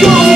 go.